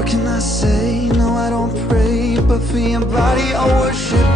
What can I say? No, I don't pray But for your body I worship.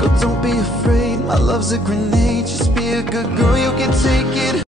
Girl, don't be afraid. My love's a grenade. Just be a good girl, you can take